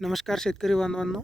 नमस्कार शेतकरी बांधवांनो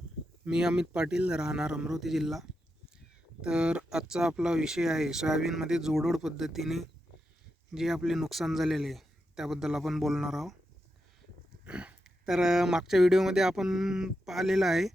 मी अमित पाटील राहणार अमरावती जिल्हा. तर आजचा आपला विषय आहे सोयाबीनमध्ये जोडोड पद्धतीने जे आपले नुकसान झालेले आहे त्याबद्दल आपण बोलणार आहोत. तर मागच्या व्हिडिओमध्ये आपण पाहिलेलं आहे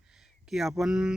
की आपण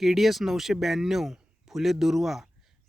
के डी एस नऊशे ब्याण्णव फुले दुर्वा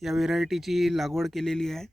या व्हेरायटीची लागवड केलेली आहे.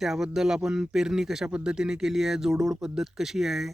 त्याबद्दल आपण पेरणी कशा पद्धतीने केली आहे जोडोड पद्धत कशी आहे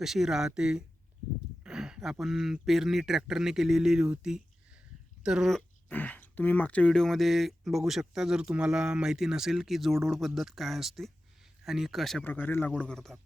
कशी राहते आपण पेरणी ट्रॅक्टरने केलेली होती. तर तुम्ही मागच्या व्हिडिओमध्ये बघू शकता जर तुम्हाला माहिती नसेल की जोडोड पद्धत काय असते आणि कशा प्रकारे लागवड करतात.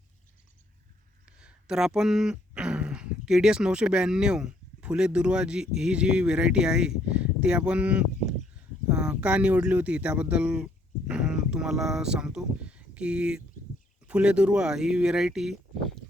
तर आपण के डी एस नऊशे ब्याण्णव फुले दुर्वा जी ही जी व्हेरायटी आहे ती आपण का निवडली होती त्याबद्दल तुम्हाला सांगतो की फुले दुर्वा ही व्हेरायटी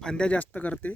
फांद्या जास्त करते.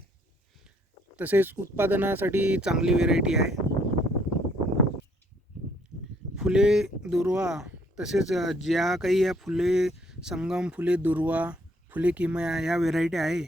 तसेच उत्पादनासाठी चांगली व्हेरायटी आहे. फुले दुर्वा तसेच ज्या काही या फुले संगम फुले दुर्वा फुले किमया या व्हेरायटी आहे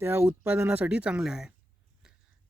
त्या उत्पादनासाठी चांगल्या आहे.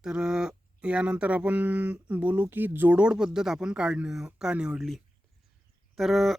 तर यानंतर आपण बोलू की जोडोड पद्धत आपण काढ का निवडली? तर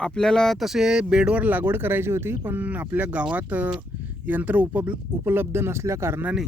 आपल्याला तसे बेडवर लागवड करायची होती पण आपल्या गावात यंत्र उपब उपलब्ध नसल्या कारणाने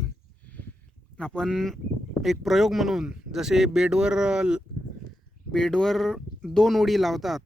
आपण एक प्रयोग म्हणून जसे बेडवर ल- बेडवर दोन ओळी लावतात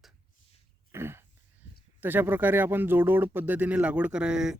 तशा प्रकारे आपण जोडोड पद्धतीने लागवड कराय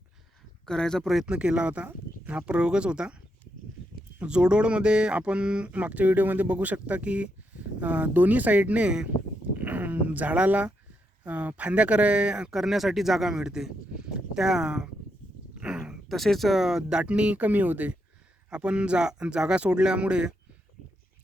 करायचा प्रयत्न केला होता. हा प्रयोगच होता. जोडोडमध्ये आपण मागच्या व्हिडिओमध्ये बघू शकता की दोन्ही साईडने झाडाला फांद्या कराय करण्यासाठी जागा मिळते. त्या तसेच दाटणी कमी होते. आपण जा जागा सोडल्यामुळे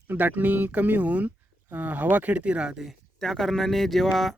दाटणी कमी होऊन हवा खेळती राहते. त्या कारणाने जेव्हा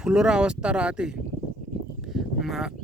फुलोरा अवस्था राहते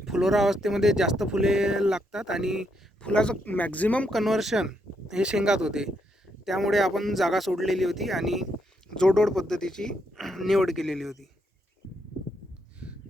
फुलोरा अवस्थेमध्ये जास्त फुले लागतात आणि फुलाचं मॅक्झिमम कन्व्हर्शन हे शेंगात होते. त्यामुळे आपण जागा सोडलेली होती आणि जोडोड पद्धतीची निवड केलेली होती.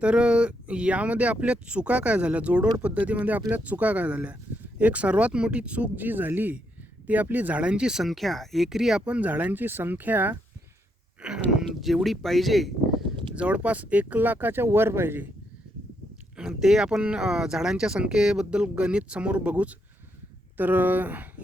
तर यामध्ये आपल्या चुका काय झाल्या? जोडोड पद्धतीमध्ये आपल्या चुका काय झाल्या? एक सर्वात मोठी चूक जी झाली ती आपली झाडांची संख्या. एकरी आपण झाडांची संख्या जेवढी पाहिजे जवळपास एक लाखाच्या वर पाहिजे. ते आपण झाडांच्या संख्येबद्दल गणित समोर बघूच. तर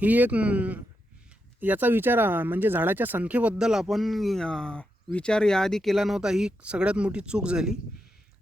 ही एक याचा विचार म्हणजे झाडाच्या संख्येबद्दल आपण विचार याआधी केला नव्हता. ही सगळ्यात मोठी चूक झाली.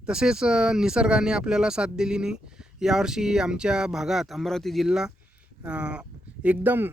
तसेच निसर्गाने आपल्याला साथ दिली नाही. यावर्षी आमच्या भागात अमरावती जिल्हा एकदम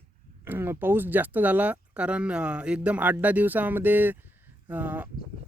पाऊस जास्त झाला कारण एकदम आठ दहा दिवसामध्ये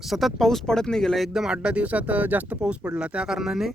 सतत पाऊस पडत नाही गेला. एकदम आठ दहा दिवसात जास्त पाऊस पडला. त्या कारणाने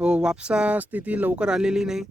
हो, वापसा स्थिती लवकर आलेली नाही.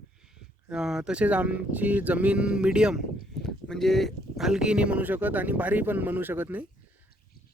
तसेच आमची जमीन मीडियम म्हणजे हलकी नाही म्हणू शकत आणि भारी पण म्हणू शकत नाही.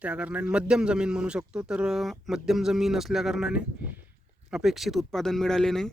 त्या कारणाने मध्यम जमीन म्हणू शकतो. तर मध्यम जमीन असल्याकारणाने अपेक्षित उत्पादन मिळाले नाही.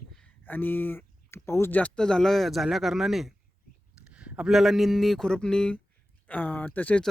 आणि पाऊस जास्त झाला झाल्याकारणाने आपल्याला निंदणी खुरपणी तसेच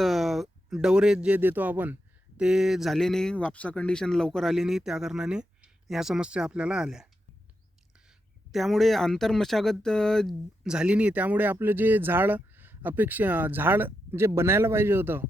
डवरे जे देतो आपण ते झाले नाही वापसा कंडिशन लवकर आली नाही त्या कारणाने ह्या समस्या आपल्याला आल्या. त्यामुळे आंतरमशागत मशागत झाली नाही. त्यामुळे आपलं जे झाड अपेक्षा झाड जे बनायला पाहिजे होतं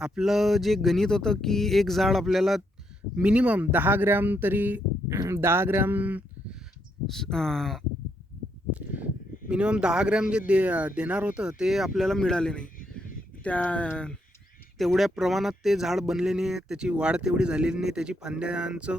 आपलं जे गणित होतं की एक झाड आपल्याला मिनिमम दहा ग्रॅम तरी दहा ग्रॅम मिनिमम दहा ग्रॅम जे दे देणार होतं ते आपल्याला मिळाले नाही. त्या तेवढ्या प्रमाणात ते झाड बनले नाही त्याची वाढ तेवढी झालेली नाही त्याची फांद्यांचं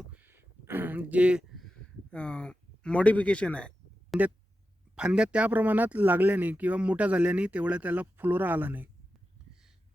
जे मॉडिफिकेशन आहे फांद्या फांद्या त्या प्रमाणात लागल्या नाही किंवा मोठ्या झाल्या नाही तेवढ्या त्याला फ्लोरा आला नाही.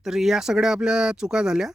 तर या सगळ्या आपल्या चुका झाल्या.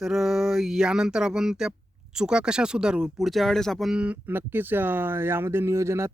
तर यानंतर आपण त्या चुका कशा सुधारू? पुढच्या वेळेस आपण नक्कीच यामध्ये नियोजनात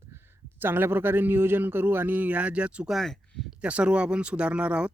चांगल्या प्रकारे नियोजन करू आणि या ज्या चुका आहे त्या सर्व आपण सुधारणार आहोत.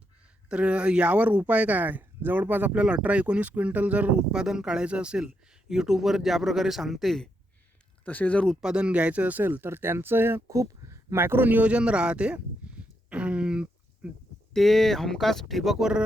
तर यावर उपाय काय आहे? जवळपास आपल्याला अठरा एकोणीस क्विंटल जर उत्पादन काढायचं असेल यूट्यूबवर ज्या प्रकारे सांगते तसे जर उत्पादन घ्यायचं असेल तर त्यांचं खूप मायक्रो नियोजन राहते. ते हमखास ठिबकवर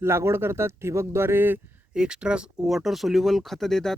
लागवड करतात. ठिबकद्वारे एक्स्ट्रा वॉटर सोल्युबल खतं देतात.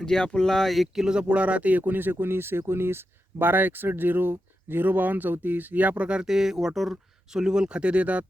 जे आपला एक किलोचा पुडा राहते एकोणीस एकोणीस एकोणीस बारा एकसष्ट झिरो झिरो बावन्न चौतीस या प्रकारे ते वॉटर सोल्युबल खते देतात.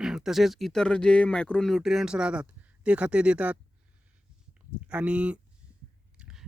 तसेच इतर जे मायक्रो न्यूट्रियंट्स राहतात ते खते देतात. आणि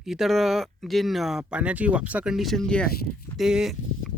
इतर जे न पाण्याची वापसा कंडिशन जी आहे ते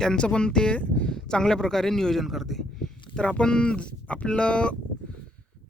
त्यांचं पण ते चांगल्या प्रकारे नियोजन करते. तर आपण आपलं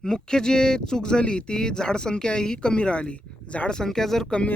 मुख्य जे चूक झाली ती झाड संख्या ही कमी राहिली. झाड संख्या जर कमी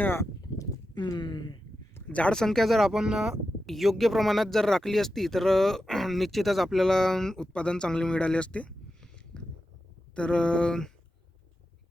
झाड संख्या जर आपण योग्य प्रमाणात जर राखली असती तर निश्चितच आपल्याला उत्पादन चांगले मिळाले असते. तर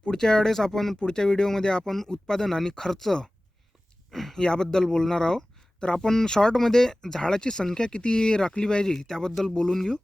पुढच्या वेळेस आपण पुढच्या व्हिडिओमध्ये आपण उत्पादन आणि खर्च याबद्दल बोलणार आहोत. तर आपण शॉर्टमध्ये झाडाची संख्या किती राखली पाहिजे त्याबद्दल बोलून घेऊ.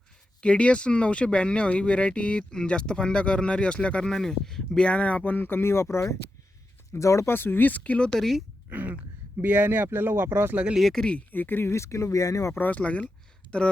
के डी एस नऊशे ब्याण्णव ही व्हेरायटी जास्त फांद्या करणारी असल्याकारणाने बियाणे आपण कमी वापरावे. जवळपास वीस किलो तरी बियाणे आपल्याला वापरावंच लागेल. एकरी एकरी वीस किलो बियाणे वापरावंच लागेल. तर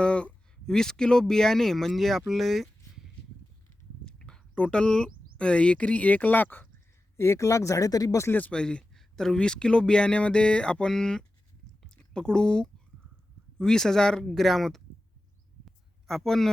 वीस किलो बियाणे म्हणजे आपले टोटल एकरी एक लाख एक लाख झाडे तरी बसलेच पाहिजे. तर वीस किलो बियाण्यामध्ये आपण पकडू वीस हजार ग्रॅम आपण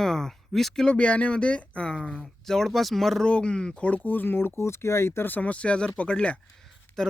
वीस किलो बियाण्यामध्ये जवळपास मररोग खोडकूज मोडकूज किंवा इतर समस्या जर पकडल्या तर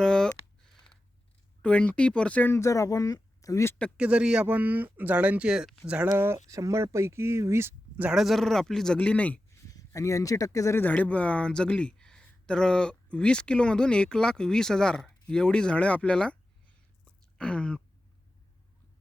ट्वेंटी पर्सेंट जर आपण वीस टक्के जरी आपण झाडांचे झाडं शंभरपैकी वीस झाडं जर आपली जगली नाही आणि ऐंशी टक्के जरी झाडे ब- जगली तर वीस किलोमधून एक लाख वीस हजार एवढी झाडं आपल्याला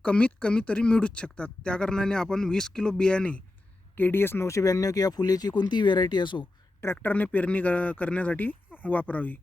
कमीत कमी तरी मिळूच शकतात. त्या कारणाने आपण वीस किलो बियाणे के डी एस नऊशे ब्याण्णव किंवा फुलेची कोणतीही व्हेरायटी असो ट्रॅक्टरने पेरणी क करण्यासाठी वापरावी.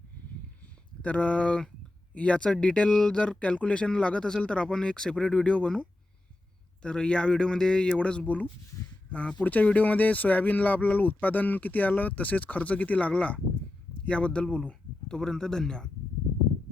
तर याचं डिटेल जर कॅल्क्युलेशन लागत असेल तर आपण एक सेपरेट व्हिडिओ बनवू. तर या व्हिडिओमध्ये एवढंच बोलू. पुढच्या व्हिडिओमध्ये सोयाबीनला आपल्याला उत्पादन किती आलं तसेच खर्च किती लागला याबद्दल बोलू. तोपर्यंत धन्यवाद.